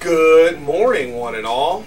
Good morning, one and all.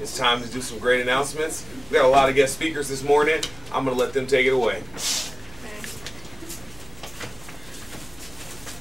It's time to do some great announcements. We got a lot of guest speakers this morning. I'm going to let them take it away.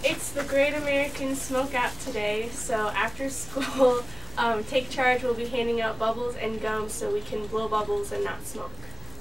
It's the Great American Smoke Out today, so after school, um, Take Charge will be handing out bubbles and gum so we can blow bubbles and not smoke.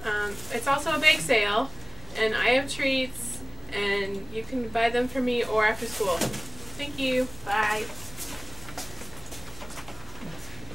Um, it's also a bake sale, and I have treats, and you can buy them for me or after school. Thank you. Bye.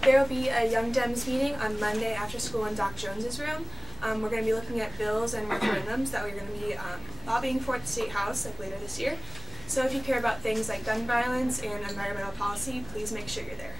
There will be a Young Dems meeting on Monday after school in Doc Jones's room. Um, we're going to be looking at bills and referendums that we're going to be um, lobbying for at the State House like later this year. So if you care about things like gun violence and environmental policy, please make sure you're there.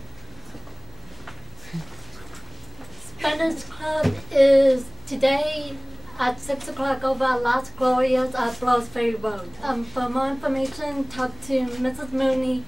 Spanish Club is today at 6 o'clock over at Las Glorias at Ferry Road. Um, for more information, talk to Mrs. Mooney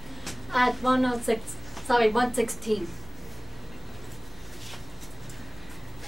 at 106, sorry, 116.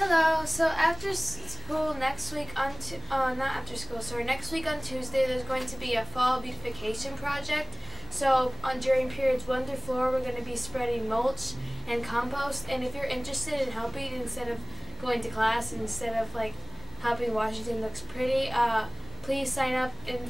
Hello. So after school next week on uh, not after school, sorry, next week on Tuesday there's going to be a fall beautification project. So on during periods one through four, we're going to be spreading mulch and compost. And if you're interested in helping instead of going to class, instead of like helping Washington looks pretty, uh, please sign up in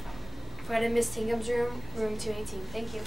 front of Miss Tingham's room, room 218. Thank you.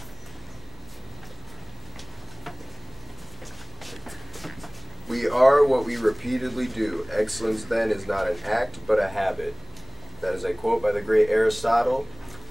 We are what we repeatedly do. Excellence then is not an act, but a habit. That is a quote by the great Aristotle.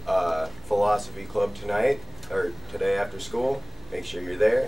Uh, philosophy club tonight, or today after school. Make sure you're there.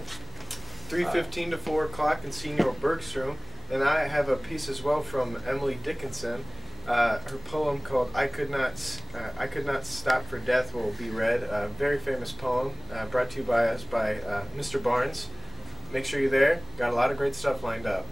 3.15 to 4 o'clock in Senior Burke's room. And I have a piece as well from Emily Dickinson. Uh, her poem called "I Could Not uh, I Could Not Stop for Death" will be read. A very famous poem, uh, brought to you by us by uh, Mr. Barnes. Make sure you're there. Got a lot of great stuff lined up.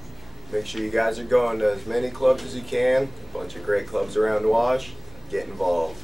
Make sure you guys are going to as many clubs as you can. A bunch of great clubs around Wash. Get involved.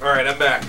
All right, I'm back.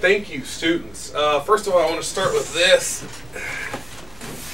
Thank you, students. Uh, first of all, I want to start with this.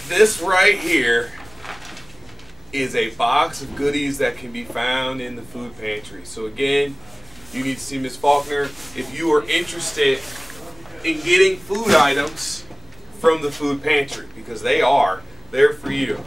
This right here is a box of goodies that can be found in the food pantry. So again, you need to see Ms. Faulkner if you are interested in getting food items from the food pantry because they are there for you.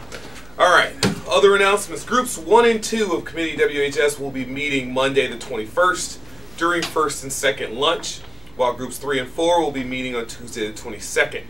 All right, other announcements. Groups 1 and 2 of Committee WHS will be meeting Monday the 21st during first and second lunch, while groups 3 and 4 will be meeting on Tuesday the 22nd.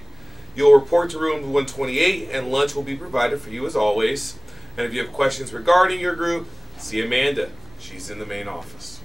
You'll report to room 128 and lunch will be provided for you as always. And if you have questions regarding your group, see Amanda. She's in the main office.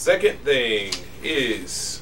Second thing is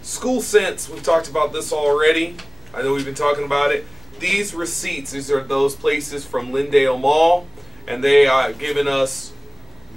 school sense. We've talked about this already. I know we've been talking about it. These receipts, these are those places from Lindale Mall, and they are giving us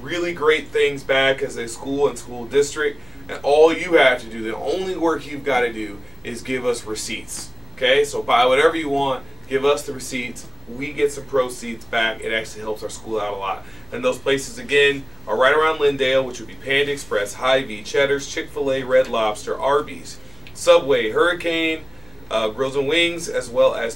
really great things back as a school and school district. And all you have to do, the only work you've got to do is give us receipts. Okay, so buy whatever you want, give us the receipts. We get some proceeds back. It actually helps our school out a lot. And those places, again, are right around Lindale, which would be Panda Express, Hy-Vee, Cheddar's, Chick fil A, Red Lobster, Arby's, Subway, Hurricane, uh, Grills and Wings, as well as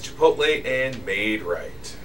Chipotle and Maid-Rite.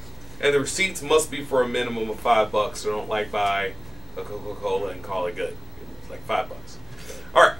And the receipts must be for a minimum of five bucks, so don't like buy a Coca-Cola and call it good. It's like five bucks. All right.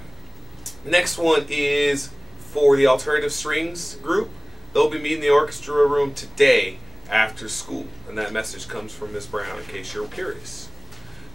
Next one is for the Alternative Strings group. They'll be meeting the orchestra room today after school, and that message comes from Miss Brown in case you're curious.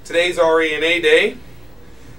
Today's RENA Day,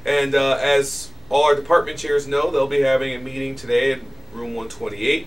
and uh, as all our department chairs know, they'll be having a meeting today at room 128.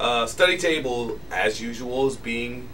Uh, study table, as usual, is being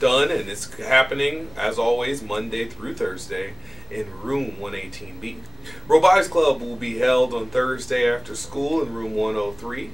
done, and it's happening as always Monday through Thursday in room 118B. Robotics Club will be held on Thursday after school in room 103.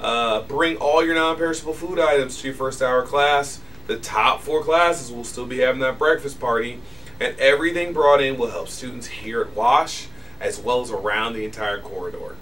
Uh, bring all your non-perishable food items to your first hour class. The top four classes will still be having that breakfast party, and everything brought in will help students here at Wash as well as around the entire corridor.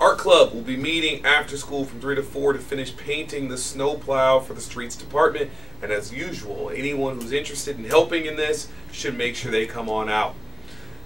Art Club will be meeting after school from 3 to 4 to finish painting the snowplow for the streets department. And as usual, anyone who's interested in helping in this should make sure they come on out.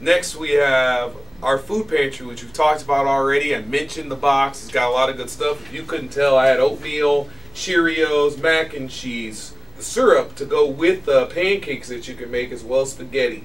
Next, we have our food pantry, which we've talked about already. I mentioned the box. It's got a lot of good stuff. If you couldn't tell, I had oatmeal, Cheerios, mac and cheese, the syrup to go with the pancakes that you can make, as well as spaghetti.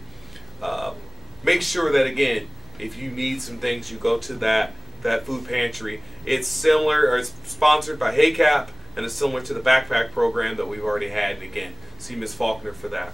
Uh, make sure that again, if you need some things, you go to that that food pantry. It's similar or it's sponsored by HACAP and it's similar to the backpack program that we've already had. And again, see Miss Faulkner for that.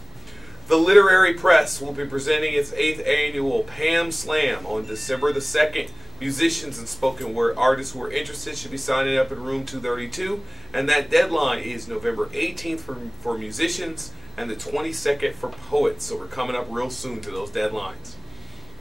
The Literary Press will be presenting its eighth annual Pam Slam on December the 2nd. Musicians and spoken word artists who are interested should be signing up in room 232, and that deadline is November 18th for, for musicians and the 22nd for poets. So we're coming up real soon to those deadlines.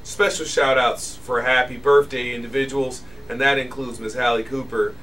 Special shout outs for happy birthday individuals, and that includes Ms. Hallie Cooper,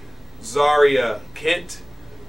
Zaria Kent,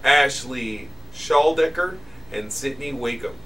Ashley Schaldecker, and Sydney Wakeham.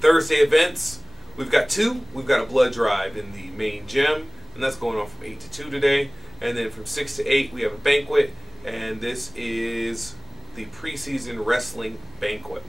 Thursday events, we've got two. We've got a blood drive in the main gym, and that's going on from 8 to 2 today. And then from 6 to 8, we have a banquet, and this is the preseason wrestling banquet.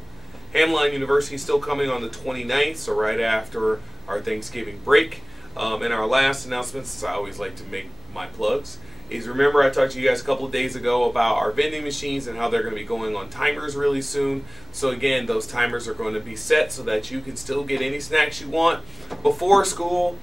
Hamline University is still coming on the 29th, so right after our Thanksgiving break. Um, and our last announcements, I always like to make my plugs, is remember I talked to you guys a couple days ago about our vending machines and how they're going to be going on timers really soon. So again, those timers are going to be set so that you can still get any snacks you want before school,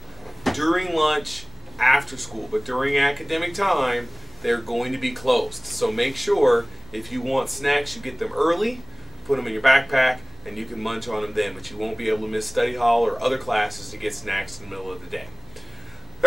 during lunch, after school. But during academic time, they're going to be closed. So make sure if you want snacks, you get them early, put them in your backpack, and you can munch on them then. But you won't be able to miss study hall or other classes to get snacks in the middle of the day.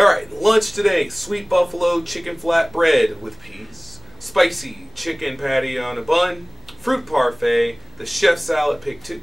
All right, lunch today: sweet buffalo chicken flatbread with peas, spicy chicken patty on a bun, fruit parfait, the chef salad pick two,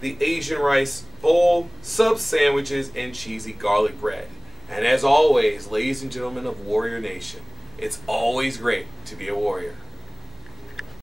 the Asian rice bowl, sub sandwiches, and cheesy garlic bread. And as always, ladies and gentlemen of Warrior Nation, it's always great to be a warrior.